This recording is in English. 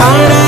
Ahora